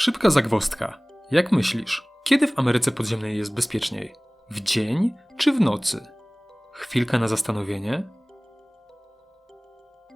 Szybka zagwozdka. Jak myślisz, kiedy w Ameryce Podziemnej jest bezpieczniej? W dzień czy w nocy? Chwilka na zastanowienie.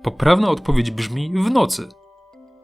Poprawna odpowiedź brzmi w nocy.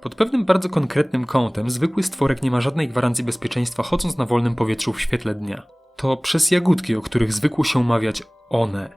Pod pewnym bardzo konkretnym kątem zwykły stworek nie ma żadnej gwarancji bezpieczeństwa chodząc na wolnym powietrzu w świetle dnia. To przez jagódki, o których zwykło się mawiać one.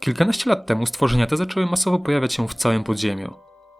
Kilkanaście lat temu stworzenia te zaczęły masowo pojawiać się w całym podziemiu.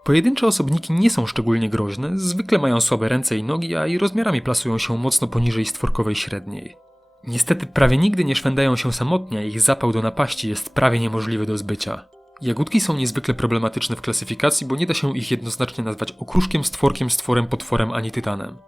Pojedyncze osobniki nie są szczególnie groźne, zwykle mają słabe ręce i nogi, a i rozmiarami plasują się mocno poniżej stworkowej średniej. Niestety prawie nigdy nie szwędają się samotnie, a ich zapał do napaści jest prawie niemożliwy do zbycia. Jagódki są niezwykle problematyczne w klasyfikacji, bo nie da się ich jednoznacznie nazwać okruszkiem, stworkiem, stworem, potworem ani tytanem.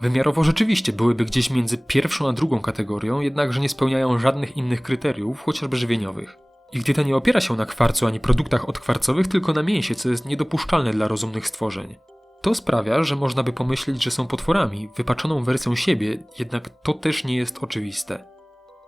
Wymiarowo rzeczywiście byłyby gdzieś między pierwszą a drugą kategorią, jednakże nie spełniają żadnych innych kryteriów, chociażby żywieniowych. Ich dieta nie opiera się na kwarcu ani produktach odkwarcowych, tylko na mięsie, co jest niedopuszczalne dla rozumnych stworzeń. To sprawia, że można by pomyśleć, że są potworami, wypaczoną wersją siebie, jednak to też nie jest oczywiste.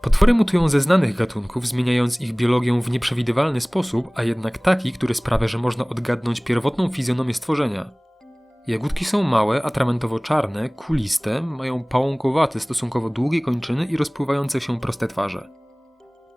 Potwory mutują ze znanych gatunków, zmieniając ich biologię w nieprzewidywalny sposób, a jednak taki, który sprawia, że można odgadnąć pierwotną fizjonomię stworzenia. Jagódki są małe, atramentowo-czarne, kuliste, mają pałąkowate, stosunkowo długie kończyny i rozpływające się proste twarze.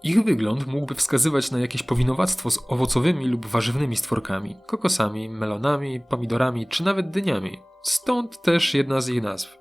Ich wygląd mógłby wskazywać na jakieś powinowactwo z owocowymi lub warzywnymi stworkami, kokosami, melonami, pomidorami czy nawet dyniami. Stąd też jedna z ich nazw.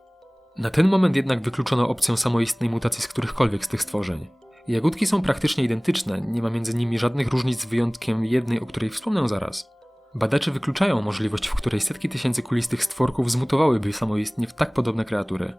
Na ten moment jednak wykluczono opcję samoistnej mutacji z którychkolwiek z tych stworzeń. Jagódki są praktycznie identyczne, nie ma między nimi żadnych różnic z wyjątkiem jednej, o której wspomnę zaraz. Badacze wykluczają możliwość, w której setki tysięcy kulistych stworków zmutowałyby samoistnie w tak podobne kreatury.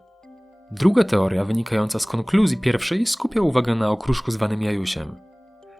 Druga teoria, wynikająca z konkluzji pierwszej, skupia uwagę na okruszku zwanym jajusiem.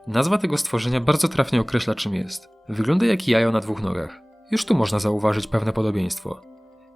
Nazwa tego stworzenia bardzo trafnie określa czym jest. Wygląda jak jajo na dwóch nogach. Już tu można zauważyć pewne podobieństwo.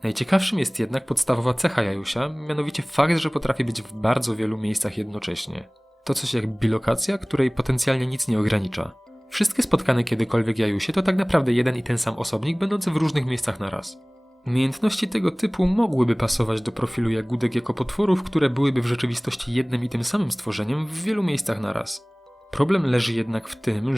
Najciekawszym jest jednak podstawowa cecha jajusia, mianowicie fakt, że potrafi być w bardzo wielu miejscach jednocześnie. To coś jak bilokacja, której potencjalnie nic nie ogranicza. Wszystkie spotkane kiedykolwiek jajusie to tak naprawdę jeden i ten sam osobnik, będący w różnych miejscach naraz. Umiejętności tego typu mogłyby pasować do profilu jagódek jako potworów, które byłyby w rzeczywistości jednym i tym samym stworzeniem w wielu miejscach naraz. Problem leży jednak w tym,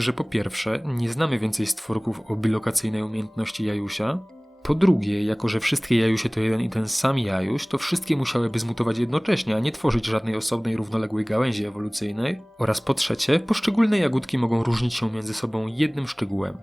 że po pierwsze, nie znamy więcej stworków o bilokacyjnej umiejętności jajusia, po drugie, jako że wszystkie jajusie to jeden i ten sam jajuś, to wszystkie musiałyby zmutować jednocześnie, a nie tworzyć żadnej osobnej równoległej gałęzi ewolucyjnej. Oraz po trzecie, poszczególne jagódki mogą różnić się między sobą jednym szczegółem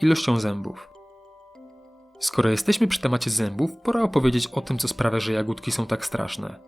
ilością zębów. Skoro jesteśmy przy temacie zębów, pora opowiedzieć o tym, co sprawia, że jagódki są tak straszne.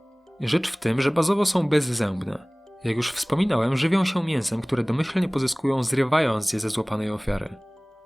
Rzecz w tym, że bazowo są bezzębne. Jak już wspominałem, żywią się mięsem, które domyślnie pozyskują zrywając je ze złapanej ofiary.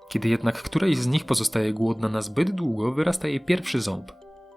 Kiedy jednak którejś z nich pozostaje głodna na zbyt długo, wyrasta jej pierwszy ząb.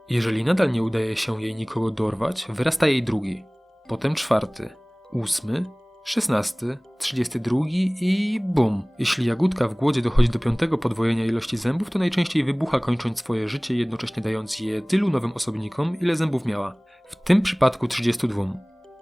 Jeżeli nadal nie udaje się jej nikogo dorwać, wyrasta jej drugi, potem czwarty, ósmy, szesnasty, trzydziesty drugi i bum. Jeśli jagódka w głodzie dochodzi do piątego podwojenia ilości zębów, to najczęściej wybucha kończąc swoje życie, jednocześnie dając je tylu nowym osobnikom, ile zębów miała. W tym przypadku 32.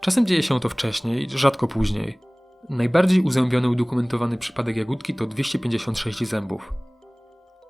Czasem dzieje się to wcześniej, rzadko później. Najbardziej uzębiony udokumentowany przypadek jagódki to 256 zębów.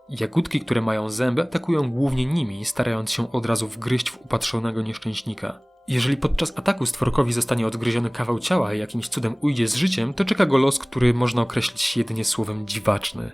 Jagódki, które mają zęby, atakują głównie nimi, starając się od razu wgryźć w upatrzonego nieszczęśnika. Jeżeli podczas ataku stworkowi zostanie odgryziony kawał ciała i jakimś cudem ujdzie z życiem, to czeka go los, który można określić jedynie słowem dziwaczny.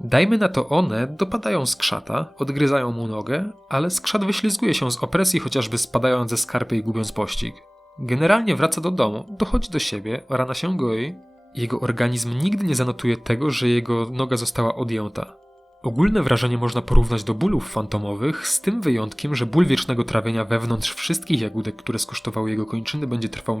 Dajmy na to one dopadają skrzata, odgryzają mu nogę, ale skrzat wyślizguje się z opresji, chociażby spadając ze skarpy i gubiąc pościg. Generalnie wraca do domu, dochodzi do siebie, rana się goi. Jego organizm nigdy nie zanotuje tego, że jego noga została odjęta. Ogólne wrażenie można porównać do bólów fantomowych, z tym wyjątkiem, że ból wiecznego trawienia wewnątrz wszystkich jagódek, które skosztowały jego kończyny, będzie trwał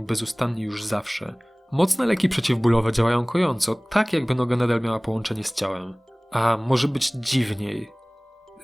bezustannie już zawsze. Mocne leki przeciwbólowe działają kojąco, tak jakby noga nadal miała połączenie z ciałem. A może być dziwniej.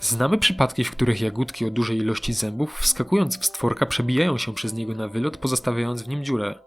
Znamy przypadki, w których jagódki o dużej ilości zębów, wskakując w stworka, przebijają się przez niego na wylot, pozostawiając w nim dziurę.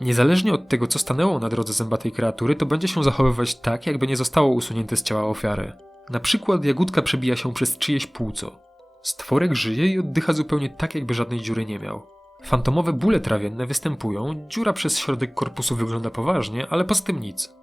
Niezależnie od tego, co stanęło na drodze zębatej kreatury, to będzie się zachowywać tak, jakby nie zostało usunięte z ciała ofiary. Na przykład jagódka przebija się przez czyjeś płuco. Stworek żyje i oddycha zupełnie tak, jakby żadnej dziury nie miał. Fantomowe bóle trawienne występują, dziura przez środek korpusu wygląda poważnie, ale poza tym nic.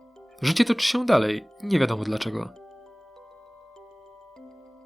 Życie toczy się dalej, nie wiadomo dlaczego.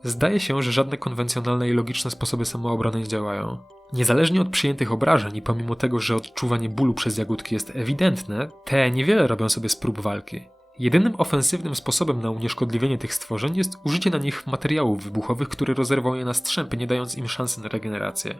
Zdaje się, że żadne konwencjonalne i logiczne sposoby samoobrony nie działają. Niezależnie od przyjętych obrażeń i pomimo tego, że odczuwanie bólu przez jagódki jest ewidentne, te niewiele robią sobie z prób walki. Jedynym ofensywnym sposobem na unieszkodliwienie tych stworzeń jest użycie na nich materiałów wybuchowych, które rozerwą je na strzępy, nie dając im szansy na regenerację.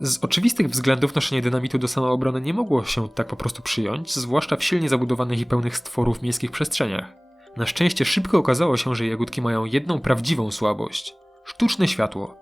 Z oczywistych względów noszenie dynamitu do samoobrony nie mogło się tak po prostu przyjąć, zwłaszcza w silnie zabudowanych i pełnych stworów miejskich przestrzeniach. Na szczęście szybko okazało się, że jagódki mają jedną prawdziwą słabość sztuczne światło.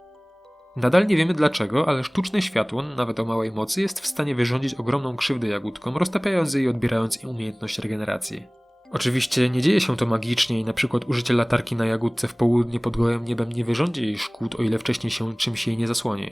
Nadal nie wiemy dlaczego, ale sztuczne światło, nawet o małej mocy, jest w stanie wyrządzić ogromną krzywdę jagódkom, roztapiając je i odbierając im umiejętność regeneracji. Oczywiście nie dzieje się to magicznie i na przykład użycie latarki na jagódce w południe pod gołym niebem nie wyrządzi jej szkód, o ile wcześniej się czymś jej nie zasłoni.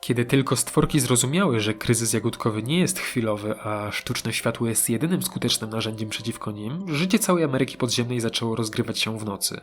Kiedy tylko stworki zrozumiały, że kryzys jagódkowy nie jest chwilowy, a sztuczne światło jest jedynym skutecznym narzędziem przeciwko nim, życie całej Ameryki Podziemnej zaczęło rozgrywać się w nocy.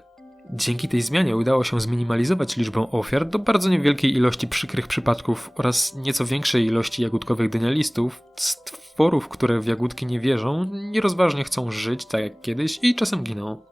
Dzięki tej zmianie udało się zminimalizować liczbę ofiar do bardzo niewielkiej ilości przykrych przypadków oraz nieco większej ilości jagódkowych denialistów, stworów, które w jagódki nie wierzą, nierozważnie chcą żyć tak jak kiedyś i czasem giną.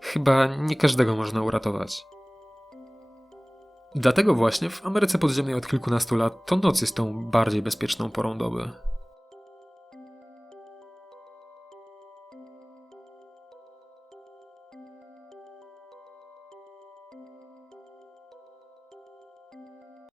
Chyba nie każdego można uratować. Dlatego właśnie w Ameryce Podziemnej od kilkunastu lat to noc jest tą bardziej bezpieczną porą doby.